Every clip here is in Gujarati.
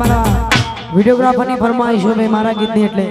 મારા વિડીયોગ્રાફરની ફરમાઈશ હોય મારા ગીતની એટલે.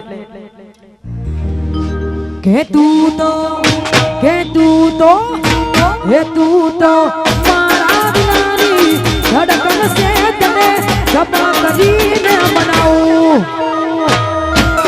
કે તું તો, કે તું તો હે તું તો મારા દિલાની ધડકન સે તને જપા કરીને બનાવું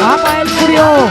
આ પાયલ સ્ટુડિયો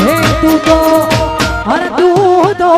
હે તું તો હર તું તો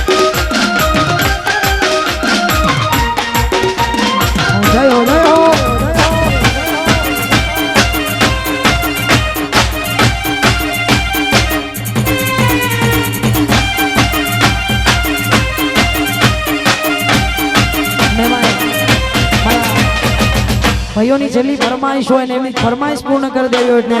ભાઈઓની જેટલી ફરમાઈશ હોય ને એમની ફરમાઈશ પૂર્ણ કરી દેવી હોય ને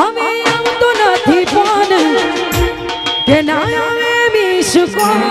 આમ તો નથી ફોન કે ના આવે મિસ કોલ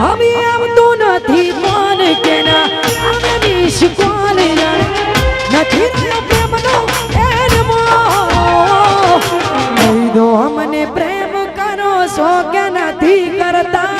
હવે તો નથી ફોન કે ના આવે મિસ કોલ નથી રહ્યો પ્રેમનો એનમો કહી પ્રેમ કરો સો કે નથી કરતા?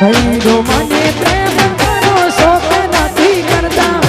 હઈ જો મને પ્રેમ કરો, શોખ નથી કરતા.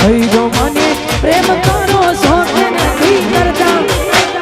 હઈ જો મને પ્રેમ કરો, શોખ નથી કરતા.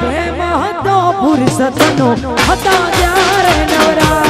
પ્રેમ હતો પુરુષ હતો હતા ત્યારે નવરા.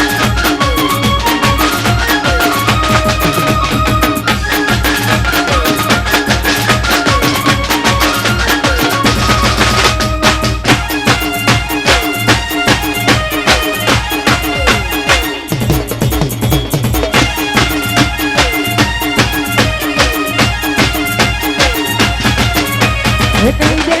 કહી દે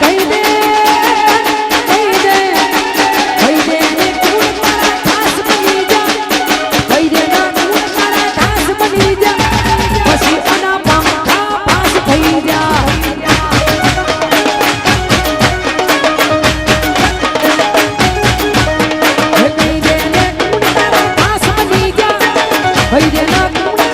કહી દે